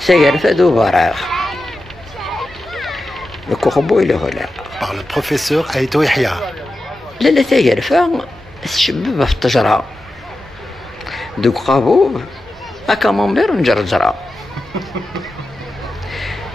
سيرفد وبراغ الكربو إلى هنا Par le professeur Aïto Yahya. لالا تيرفا تشبب في التجرة دوك قابوب هكا مامبير نجرجرة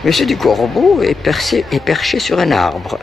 Monsieur du Corbeau est, percé, est perché sur un arbre.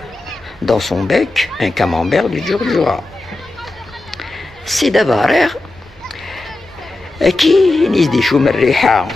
Dans son bec, un camembert du Djurdjura. C'est d'Avarer qui نزديشو من الريحة.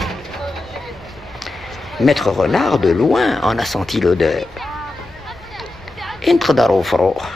Maître Renard, de loin, en a senti l'odeur. انتقدروا فروخ.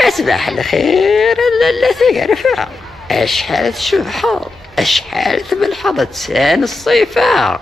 أصبح الخير لا تقرفها أشحال تشبحة أشحال تملحظة تسان الصيفة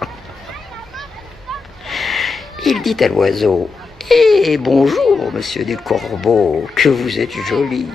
Il dit à l'oiseau Eh bonjour, monsieur du corbeau, que vous êtes joli,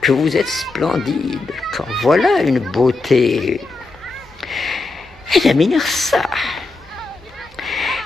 que vous êtes splendide, quand voilà une beauté. هذا من الصح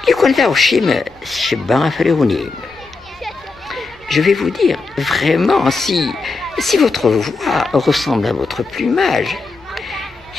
يكون ذا وشيم الشبان فريونين Je vais vous dire, vraiment, si, si votre voix ressemble à votre plumage,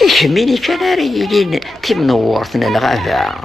يهمني كناري تمنورتنا الغابة.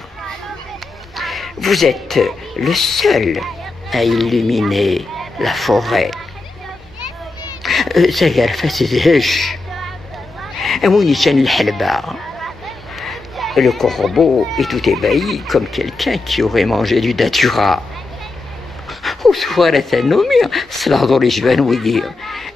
Vous êtes le seul à illuminer la forêt. le corbeau est tout ébahi comme quelqu'un qui aurait mangé du datura. Où Elle Cela les.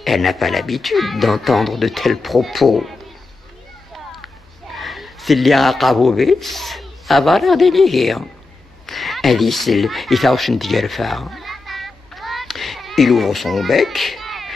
Elle n'a pas l'habitude d'entendre de tels propos. S'il y a un cabobis, avoir l'air. Elle dit il a aussi une Il ouvre son bec.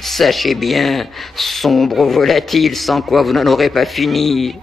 Sachez bien, sombre volatile, sans quoi vous n'en aurez pas fini.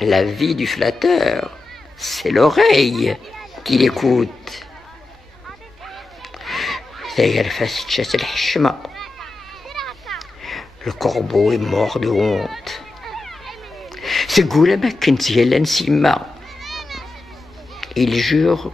La vie du flatteur, c'est l'oreille qui l'écoute. Le corbeau est mort de honte. Il jure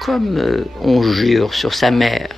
comme euh, on jure sur sa mère.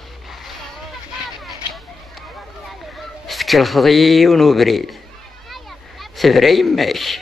C'est vrai, mec.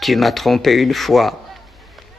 Tu m'as trompé une fois.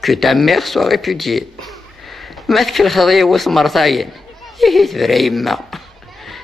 Que ta mère soit répudiée.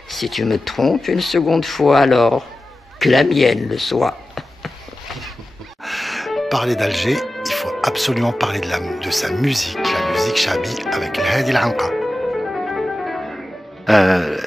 Si tu me trompes une seconde fois, alors que la mienne le soit. Parler d'Alger absolument parler de, la, de sa musique, la musique Chabi avec Hadi Al-Anqa. Euh,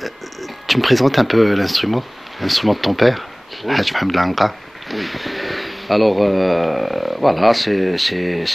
tu me présentes un peu l'instrument, l'instrument de ton père, Hajj Mohamed Al-Anqa Oui. Alors euh, voilà, c'est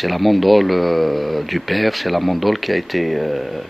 la mandole euh, du père, c'est la mandole qui a été, euh,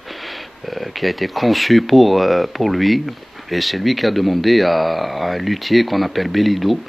euh qui a été conçue pour, euh, pour lui. Et c'est lui qui a demandé à, à un luthier qu'on appelle Bélido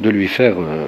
de lui faire euh,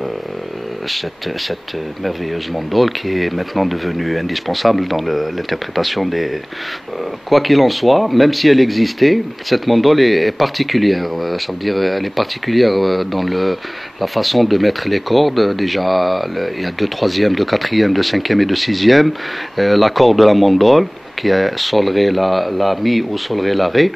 cette, cette, merveilleuse mandole qui est maintenant devenue indispensable dans l'interprétation des... Euh, quoi qu'il en soit, même si elle existait, cette mandole est, est particulière. Euh, ça veut dire elle est particulière dans le, la façon de mettre les cordes. Déjà, il y a deux troisièmes, deux quatrièmes, deux cinquièmes et deux sixièmes. Euh, L'accord de la mandole qui est sol ré la, la mi ou sol ré la ré.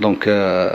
Donc euh,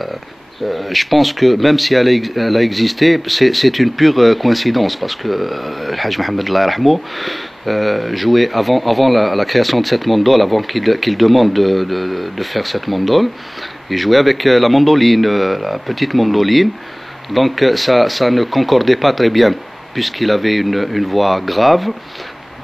euh, je pense que même si elle a, existé, c'est une pure euh, coïncidence parce que euh, Hajj Mohamed euh, jouait avant, la, création de cette mandole, avant qu'il qu demande de, faire cette mandole, il jouait avec la mandoline, la petite mandoline. Donc ça, ne concordait pas très bien puisqu'il avait une, voix grave.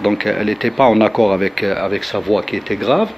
Donc elle n'était pas en accord avec sa voix qui était grave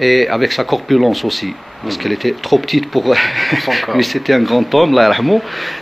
et avec sa corpulence aussi parce qu'elle était trop petite pour lui c'était un grand homme là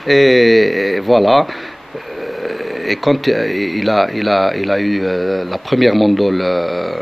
et, et voilà. Et quand il a il a il a eu euh, la première mandole euh,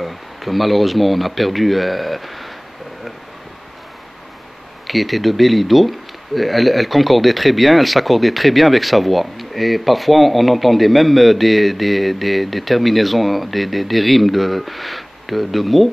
que malheureusement on a perdu euh, qui était de Bélido elle, elle concordait très bien elle s'accordait très bien avec sa voix. Et parfois, on entendait même des, des, des, des terminaisons, des, des, rimes de, de, de mots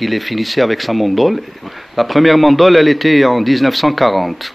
qu'il les finissait avec sa mandole. La première mandole, elle était en 1940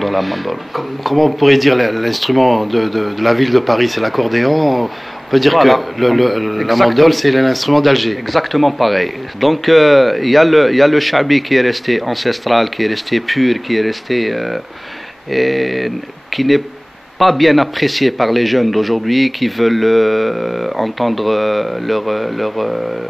dans la mandole. Comment on pourrait dire l'instrument de, de, de, la ville de Paris C'est l'accordéon? On peut dire Voilà. que le- le- la mandole, c'est l'instrument d'Alger. Exactement pareil. Donc, euh, il y a le, il y a le shabi qui est resté ancestral, qui est resté pur, qui est resté. euh, et qui n'est pas bien apprécié par les jeunes d'aujourd'hui qui veulent euh, entendre euh, leur, euh, leur, euh,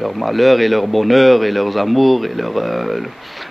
leur malheur et leur bonheur et leurs amours et leur, euh,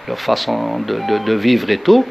leur façon de, de- vivre et tout.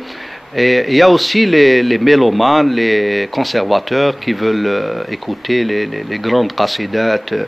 Et il y a aussi les, les mélomanes, les conservateurs qui veulent euh, écouter les, les, grandes qassidates. euh,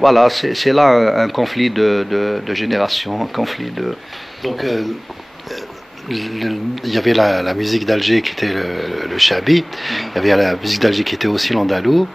voilà, c'est là un, conflit de, de, génération, un conflit de... Donc, euh, le- il y avait la, musique d'Alger qui était le, le chabi, il y avait la musique d'Alger qui était aussi l'andalou.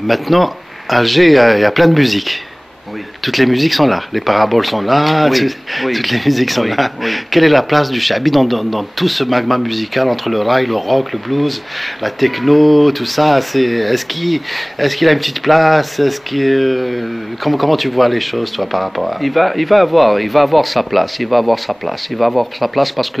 Maintenant, Alger, il y a- plein de musiques. Oui. Toutes les musiques sont là, les paraboles sont là, Oui, tout- oui. toutes les musiques sont là. Quelle est la place du chabi dans, dans, dans tout ce magma musical entre le rail, le rock, le blues, la techno, tout ça? C'est, Est-ce qu'il est a une petite place? Est-ce qu'il, euh, comment, comment tu vois les choses, toi, par rapport à. Il va, il va avoir, il va avoir sa place. Il va avoir sa place. Il va avoir sa place parce que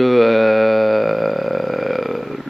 euh,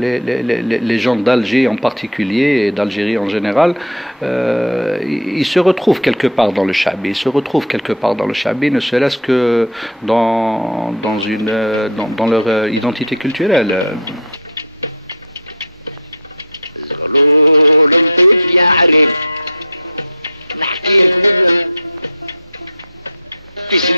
les, gens d'Alger en particulier et d'Algérie en général, euh, ils se retrouvent quelque part dans le Chabi, ils se retrouvent quelque part dans le Chabi, ne serait-ce que dans, euh, leur euh, identité culturelle.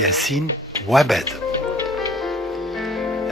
Yacine Wabed.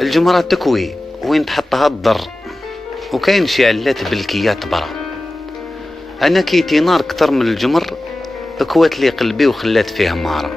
الجمرة تكوي وين تحطها الضر. وكاين شي علات بالكيات برا أنا كيتي نار كتر من الجمر كوات لي قلبي وخلات فيه مارة.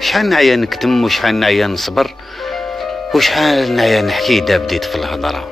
شحال نعيا نكتم وشحال نعيا نصبر وشحال نعيا نحكي دا بديت في الهضرة.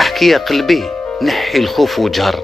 أحكي يا قلبي نحي الخوف وجهر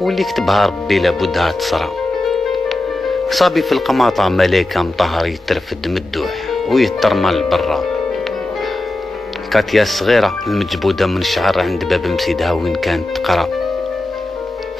واللي كتبها ربي لابدها تصرى صابي في القماطة ملايكة مطهر يترفد مدوح ويترمى برا كاتيا الصغيرة المجبودة من شعر عند باب مسيدها وين كانت تقرأ.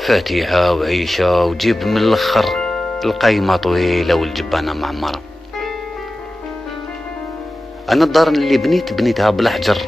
فاتحة وعيشة وجيب من الأخر القايمة طويلة والجبانة معمرة. أنا الدار اللي بنيت بنيتها بالحجر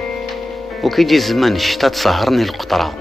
وكيجي زمان الشتا تسهرني القطرة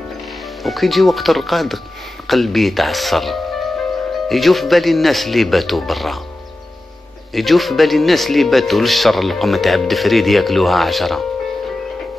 وكيجي وقت الرقاد قلبي يتعصر يجو في بالي الناس اللي باتوا برا يجو في بالي الناس اللي باتوا للشر لقمة عبد فريد ياكلوها عشرة.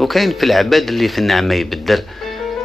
وكاين في العباد اللي في النعمة يبدر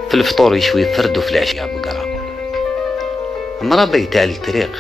في الفطور يشوي فرد وفي العشية بقرة مرا بيتا على الطريق.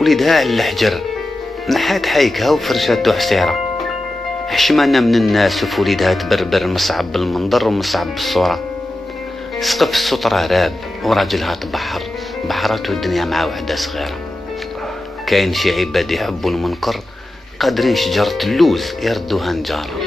وليدها على الحجر نحات حيكها وفرشاتو حسيرة حشمانة من الناس وفي وليدها تبربر مصعب بالمنظر ومصعب بالصورة سقف السترة راب وراجلها تبحر بحرات الدنيا مع وحدة صغيرة. كاين شي عباد يحبوا المنكر قادرين شجرة اللوز يردوها نجارة.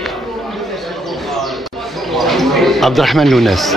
Abdelrahman Lounès.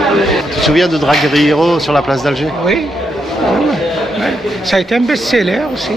Tu te souviens de Draguerriero sur la place d'Alger? Oui. Ça a été un best-seller aussi.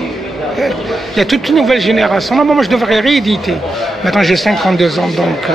Il y a toute une nouvelle génération. Normalement, je devrais rééditer. Maintenant, j'ai 52 ans, donc euh,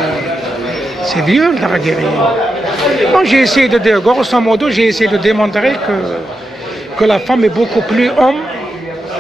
c'est vieux, le. Bon, j'ai essayé de, grosso modo, j'ai essayé de démontrer que, que la femme est beaucoup plus homme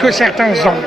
que certains hommes.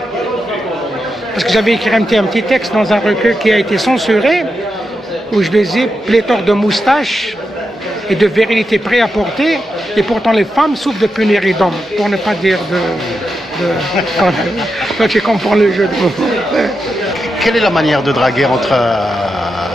Parce que j'avais écrit un petit texte dans un recueil qui a été censuré, où je disais pléthore de moustaches et de virilité prêt à porter, et pourtant les femmes souffrent de pénurie d'hommes, pour ne pas dire de... de... Toi, tu comprends le jeu de mots. Quelle est la manière de draguer entre euh,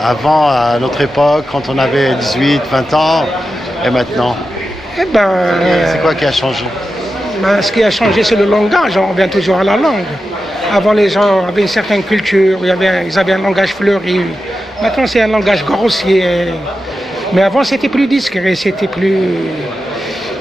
avant, à notre époque, quand on avait 18, 20 ans, et maintenant? Eh ben, C'est quoi qui a changé? ben, ce qui a changé, c'est le langage. On revient toujours à la langue. Avant, les gens avaient une certaine culture, ils avaient un langage fleuri. Maintenant, c'est un langage grossier. Mais avant, c'était plus discret, c'était plus,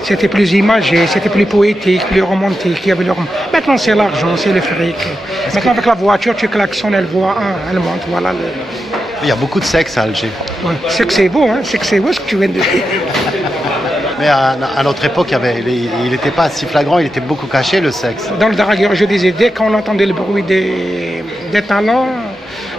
c'était plus imagé, c'était plus poétique, plus romantique. Il y avait le Maintenant, c'est l'argent, c'est le fric. Maintenant, avec la voiture, tu klaxonnes, elle voit, elle monte, voilà. Le... Il y a beaucoup de sexe à Alger. Ouais. C'est que c'est beau, hein, c'est que c'est beau ce que tu viens de dire. Mais à, à notre époque, il n'était pas si flagrant, il était beaucoup caché le sexe. Dans le dragueur, je disais, dès qu'on entendait le bruit des, des talents.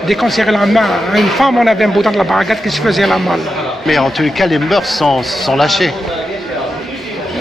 Dès qu'on serrait la main à une femme, on avait un bouton de la baragate qui se faisait la malle? Mais en tous les cas, les mœurs sont, sont lâchées.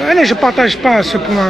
Allez, je ne partage pas ce point.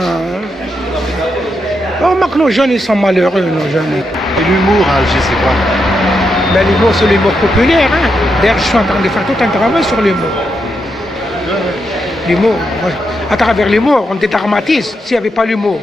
Remarque que nos jeunes, ils sont malheureux, nos jeunes. Et l'humour à Alger, c'est quoi Mais l'humour, c'est l'humour populaire. Hein. D'ailleurs, je suis en train de faire tout un travail sur l'humour. L'humour. À travers l'humour, on dédramatise. S'il n'y avait pas l'humour,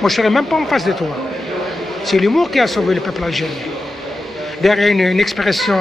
moi, je ne serais même pas en face de toi. C'est l'humour qui a sauvé le peuple algérien. Derrière une, une expression,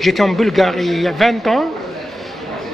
j'étais en Bulgarie il y a 20 ans.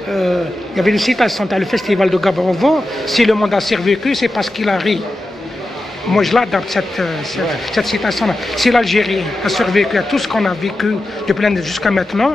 euh, il y avait une citation dans le festival de Gabrovo. Si le monde a survécu, c'est parce qu'il a ri. Moi, je l'adapte, cette, euh, cette citation-là. Si l'Algérie a survécu à tout ce qu'on a vécu depuis l'Inde jusqu'à maintenant,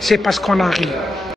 c'est parce qu'on a ri.